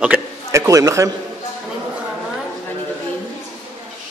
אוקיי, איך קוראים לכם? אני מוחמד. ואני דוד.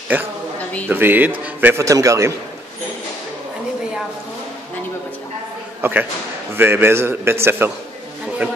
איך? דוד. דוד. ואיפה אתם גרים? אני ביפו. ואני בבת ים. אוקיי. ובאיזה בית ספר? אני.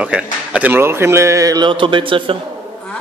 אוקיי. אתם לא הולכים ל- לאותו בית ספר? אה?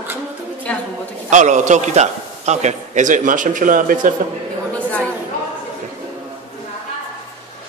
לאותו בית כן, כיתה. אה, לאותו כיתה. אה, אוקיי. איזה, מה השם של הבית ספר?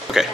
אוקיי.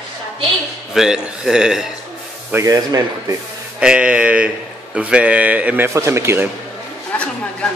ו... רגע, איזה מהם חטיף? אה, ומאיפה אתם מכירים? אנחנו מהגן.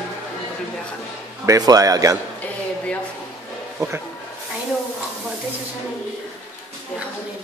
באיפה היה הגן? אה, ביפו. אוקיי. היינו כבר תשע שנים חברים.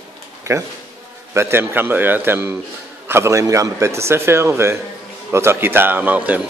כן? ואתם כמה, אתם חברים גם בבית הספר ובאותה כיתה אמרתם?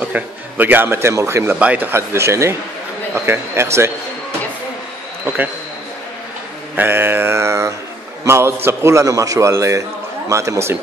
אוקיי. וגם אתם הולכים לבית אחד לשני? אוקיי. איך זה? אוקיי. אה, מה עוד? ספרו לנו משהו על מה אתם עושים.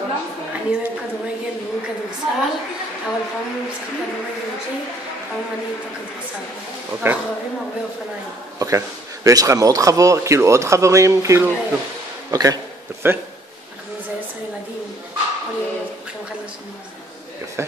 אני אוהב כדורגל והוא כדורסל, אבל פעם הוא משחק כדורגל איתי, פעם אני איתו כדורסל. אוקיי. אנחנו אוהבים הרבה אופניים. אוקיי. ויש לכם עוד חבור, כאילו עוד חברים, כאילו? כן. אוקיי. יפה. אנחנו איזה עשר ילדים, כל יום הולכים אחד לשני. יפה.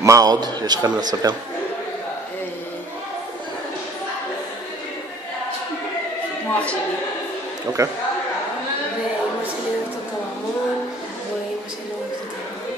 מה עוד יש לכם לספר? כמו אח שלי. אוקיי. שלי אוהבת אותו המון, ואימא שלי אוהבת אותו המון.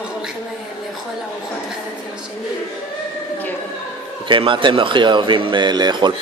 אנחנו הולכים לאכול ארוחות אחד אצל השני. אוקיי, מה אתם הכי אוהבים אה, לאכול?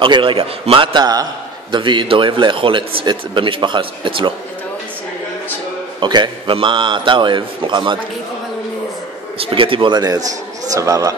אוקיי, רגע. מה אתה, דוד, אוהב לאכול במשפחה אצלו? את האורז של אמא שלי. אוקיי. ומה אתה אוהב, מוחמד? ספגטי בולנז. סבבה.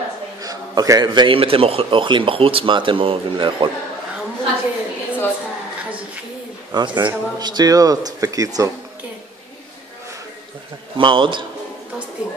אוקיי, ואם אתם אוכ- אוכלים בחוץ, מה אתם אוהבים לאכול? פיצה, חזיכים. אוקיי. שטויות, בקיצור. כן, מה עוד? טוסטים.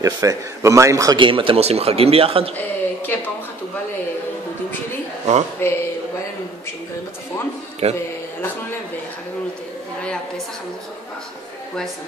יפה. ומה עם חגים? אתם עושים חגים ביחד? אה, כן, פעם אחת הוא בא לדודים שלי, אה? והוא בא אלינו שהם גרים בצפון, כן. והלכנו אליהם וחגגנו את נראה לי הפסח, אני לא זוכר כל כך, הוא היה סמק.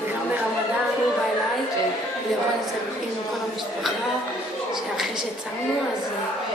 וגם ברמדאן הוא בא אליי לאכול אצל עם כל המשפחה, שאחרי שצמנו, אז אה,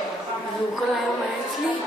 והוא כל היום היה אצלי,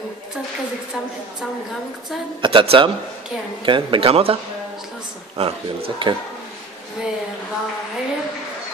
והוא קצת כזה קצת צם גם קצת, אתה צם? כן, כן. בן כמה אתה? 13. אה, בגלל זה, כן. ובערב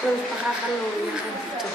כל המשפחה אכלנו יחד איתו.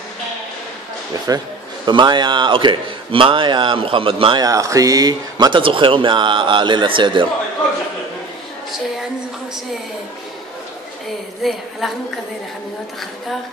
יפה. ומה היה, אוקיי, מה היה, מוחמד, מה היה הכי, מה אתה זוכר מהליל הסדר? שאני זוכר ש... אה, זה, הלכנו כזה לחנויות אחר כך,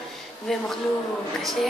והם אכלו כשר,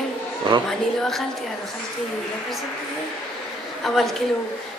אה. ואני לא אכלתי, אז אכלתי לא כשר כזה, אבל כאילו,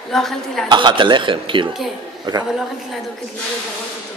לא אכלתי לידו. אכלת לחם, כאילו. כן, אוקיי. אבל לא אכלתי לידו כדי לא לזהות אותו,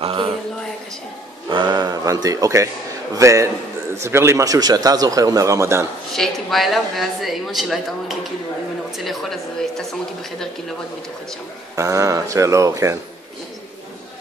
אה, כי לא היה קשה. אה, הבנתי, אוקיי. וספר לי משהו שאתה זוכר מהרמדאן. כשהייתי באה אליו, ואז אימא שלו הייתה אומרת לי, כאילו, אם אני רוצה לאכול, אז הייתה שמה אותי בחדר, כאילו, לעבוד ואייתי אוכל שם. אה, שלא, כן.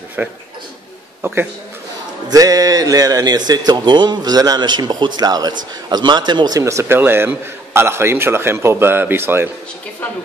יפה. אוקיי. זה, אני אעשה תרגום, וזה לאנשים בחוץ לארץ. אז מה אתם רוצים לספר להם על החיים שלכם פה ב- בישראל? שכיף לנו.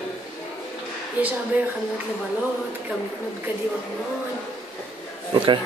יש הרבה חנויות לבנות, גם בגדים המון. אוקיי.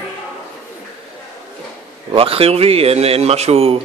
רק חיובי, אין, אין משהו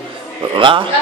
רע? כן,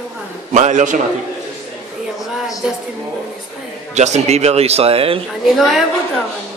אמרה. מה, לא שמעתי. היא אמרה ג'סטין ביבר מישראל. ג'סטין ביבר ישראל? אני לא אוהב אותה, אבל...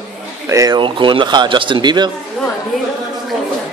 אה, או קוראים לך ג'סטין ביבר? לא, אני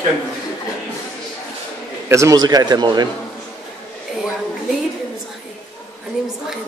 חלילה. איזה מוזיקה אתם אוהבים? אה, אנגלית ומזרחית. אני מזרחית.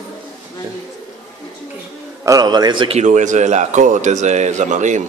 לא, אבל איזה כאילו, איזה להקות, איזה זמרים?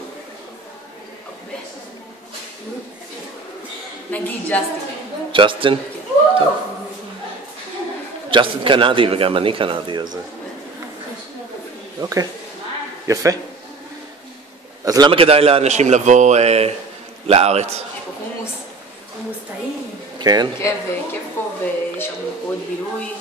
נגיד ג'סטין. ג'סטין? ג'סטין קנדי וגם אני קנדי, אז... אה. אוקיי, יפה. אז למה כדאי לאנשים לבוא אה, לארץ? חומוס. חומוס טעים, כן? כן, וכיף פה, ויש הרבה מקומות בילוי.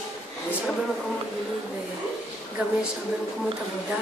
יש הרבה מקומות בילוי וגם יש הרבה מקומות עבודה.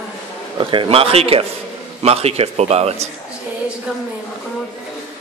אוקיי, מה הכי כיף? מה הכי כיף פה בארץ? שיש גם אה, מקומות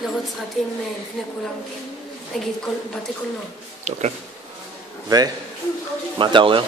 לראות סרטים אה, לפני כולם, כן. נגיד כל- בתי קולנוע. אוקיי. ו? מה אתה אומר?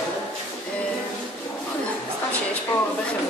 סתם שיש פה הרבה כיף.